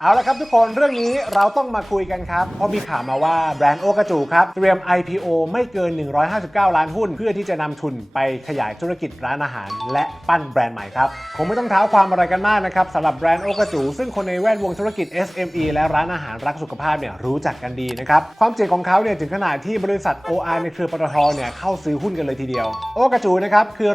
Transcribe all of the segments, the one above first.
เอาละครับทุกคนเรื่องนี้เราต้องมาคุยกันครับ เพราะมีข่าวมาว่าแบรนด์โอกระจูครับ เตรียม IPO ไม่เกิน 159 ล้านหุ้น เพื่อที่จะนำทุนไปขยายธุรกิจร้านอาหาร และปั้นแบรนด์ใหม่ครับคงไม่ต้องเท้าความอะไรกันมากนะครับสำหรับแบรนด์โอกระจูซึ่งคนในแวดวงธุรกิจ SME และร้านอาหารรักสุขภาพเนี่ยรู้จักกันดีนะครับความเจ๋งของเขาเนี่ยถึงขนาดที่บริษัท OR ในเครือปตทเนี่ยเข้าซื้อหุ้นกันเลยทีเดียว โอกระจูนะครับคือ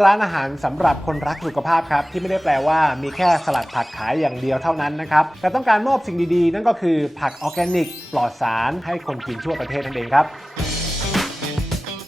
ร้านอาหารสำหรับคนรักสุขภาพครับที่ไม่ได้แปลว่ามีแค่สลัดผักขายอย่างเดียวเท่านั้นนะครับแต่ต้องการมอบสิ่งดีๆ นั่นก็คือผักออร์แกนิก ปลอดสารให้คนกินทั่วประเทศนั่นเองครับ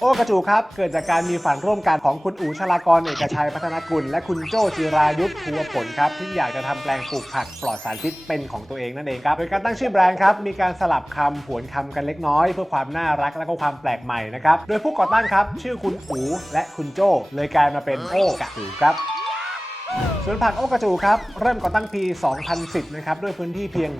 โอกระจูครับ เกิดจากการมีฝันร่วมกันของคุณอู๋ชลากรเอกชัยพัฒนกุล และคุณโจจิรายุทธ์ภูวผลครับที่อยากจะทำแปลงปลูกผักปลอดสารพิษเป็นของตัวเองนั่นเองครับโดยการตั้งชื่อแบรนด์ครับมีการสลับคำผวนคำกันเล็กน้อย เพื่อความน่ารักและก็ความแปลกใหม่นะครับโดยผู้ก่อตั้งครับชื่อคุณอู๋และคุณโจเลยกลายมาเป็นโอกระจูครับ วนผักโอกระจูครับเริ่มก่อตั้งปี 2010 นะครับด้วยพื้นที่เพียง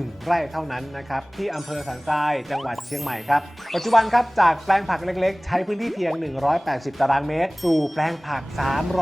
1 ไร่เท่านั้นนะครับที่อำเภอสันทรายจังหวัดเชียงใหม่ครับปัจจุบันครับจากแปลงผักเล็กๆ ใช้พื้นที่เพียง 180 ตารางเมตร สู่แปลงผัก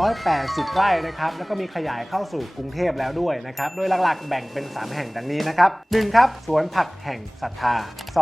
380 ไร่นะครับแล้วก็มีขยายเข้าสู่กรุงเทพแล้วด้วยนะครับโดยหลักๆ แบ่งเป็น 3 แห่งดังนี้นะครับ 1 ครับสวนผักแห่งศรัทธา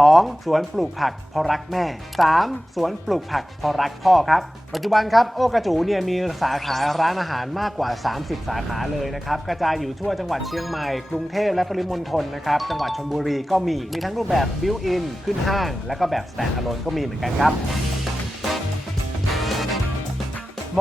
2. สวนปลูกผักเพราะรักแม่ 3. สวนปลูกผักเพราะรักพ่อครับปัจจุบันครับโอกระจูเนี่ยมีสาขาร้านอาหารมากกว่า 30 สาขาาเลยนะครับกระจายอยู่ทั่วจังหวัดเชียงใหม่ กรุงเทพและปริมณฑลนะครับจังหวัดชลบุรีก็มีมีทั้งรูปแบบบิวอินขึ้นห้าง และก็แบบ stand alone ก็มีเหมือนกันครับ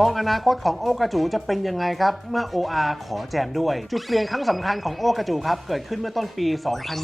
มองอนาคตของโอกระจูจะเป็นยังไงครับ เมื่อ OR ขอแจมด้วย จุดเปลี่ยนครั้งสำคัญของโอกระจูครับ เกิดขึ้นเมื่อต้นปี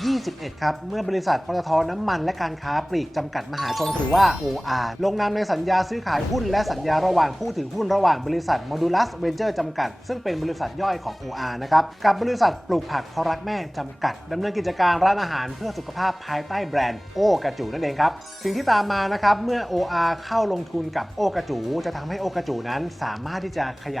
2021 ครับ เมื่อบริษัทปตทน้ำมันและการค้าปลีกจำกัดมหาชนหรือว่า OR ลงนามในสัญญาซื้อขายหุ้นและสัญญาระหว่างผู้ถือหุ้นระหว่างบริษัท Modulus Venture จำกัด ซึ่งเป็นบริษัทย่อยของ OR นะครับกับบริษัทปลูกผักเพราะรักแม่จำกัดดำเนินกิจการร้านอาหารเพื่อสุขภาพภายใต้แบรนด์โอกระจูนั่นเองครับสิ่งที่ตามมานะครับเมื่อ OR เข้าลงทุนกับโอกระจู จะทำให้โอกระจูนั้นสามารถที่จะขย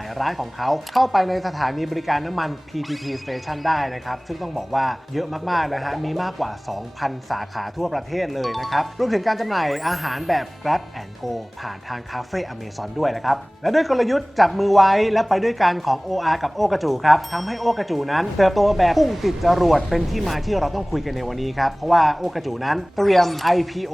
ายร้านของเขา เข้าไปในสถานีบริการน้ำมัน PTT Station ได้นะครับ ซึ่งต้องบอกว่าเยอะมากๆนะฮะมีมากกว่า 2,000 สาขาทั่วประเทศเลยนะครับรวมถึงการจำหน่ายอาหารแบบ Grab and Go ผ่านทางคาเฟ่ Amazon ด้วยนะครับและด้วยกลยุทธ์จับมือไว้และไปด้วยกันของ OR กับโอกระจูครับทำให้โอกระจูนั้นเติบโตแบบพุ่งติดจรวดเป็นที่มาที่เราต้องคุยกันในวันนี้ครับเพราะว่าโอกระจูนั้นเตรียม IPO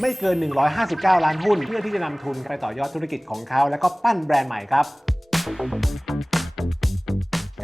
ไม่เกิน 159 ล้านหุ้น เพื่อที่จะนำทุนไปต่อยอดธุรกิจของเขา แล้วก็ปั้นแบรนด์ใหม่ครับ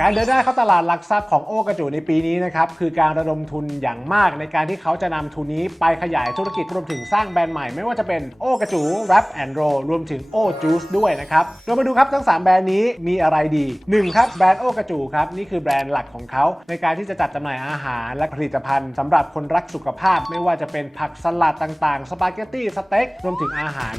การเดินหน้าเข้าตลาดหลักทรัพย์ของโอกระจูในปีนี้นะครับคือการระดมทุนอย่างมากในการที่เขาจะนำทุนนี้ไปขยายธุรกิจรวมถึงสร้างแบรนด์ใหม่ ไม่ว่าจะเป็นโอกระจู Rap and Roll รวมถึงโอจูสด้วยนะครับเรามาดูครับทั้ง 3 แบรนด์นี้มีอะไรดี 1 ครับแบรนด์โอกระจูครับนี่คือแบรนด์หลักของเขา ในการที่จะจัดจำหน่ายอาหารและผลิตภัณฑ์สำหรับคนรักสุขภาพ ไม่ว่าจะเป็นผักสลัดต่างๆสปาเกตตี้สเต็กรวมถึงอาหาร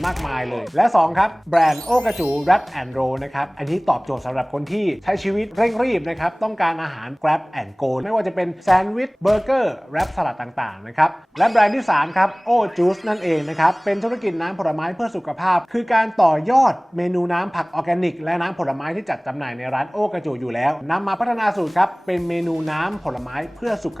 มากมายเลย และ 2 ครับแบรนด์โอกระจู Rap and Roll นะครับอันนี้ตอบโจทย์สำหรับคนที่ใช้ชีวิตเร่งรีบนะครับ ต้องการอาหาร Grab and Go ไม่ว่าจะเป็นแซนด์วิชเบอร์เกอร์แรปสลัดต่างๆนะครับ และแบรนด์ที่ 3 ครับโอจูสนั่นเองนะครับ เป็นธุรกิจน้ำผลไม้เพื่อสุขภาพ คือการต่อยอดเมนูน้ำผักออร์แกนิก และน้ำผลไม้ที่จัดจำหน่ายในร้านโอกระจูอยู่แล้วนำมาพัฒนาสูตรครับเป็นเมนูน้ำผลไม้เพื่อสุข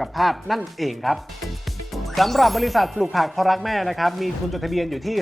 ภาพนั่นเองครับ สำหรับบริษัทปลูกผักพอรักแม่นะครับมีทุนจดทะเบียนอยู่ที่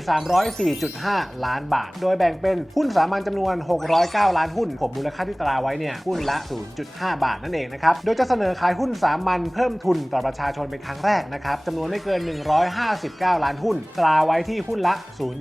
304.5 ล้านบาท โดยแบ่งเป็นหุ้นสามัญจำนวน 609 ล้านหุ้นผมมูลค่าที่ตราไว้เนี่ยหุ้นละ 0.5 บาทนั่นเองนะครับโดยจะเสนอขายหุ้นสามัญเพิ่มทุนต่อประชาชนเป็นครั้งแรกนะครับจำนวนไม่เกิน 159 ล้านหุ้น ตราไว้ที่หุ้นละ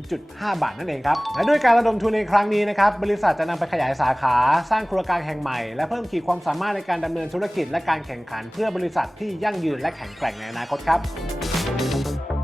0.5 บาทนั่นเองครับและด้วยการระดมทุนในครั้งนี้นะครับบริษัทจะนำไปขยายสาขา สร้างครัวกลางแห่งใหม่ และเพิ่มขีดความสามารถในการดำเนินธุรกิจและการแข่งขัน เพื่อบริษัทที่ยั่งยืนและแข็งแกร่งในอนาคตครับ Thank you.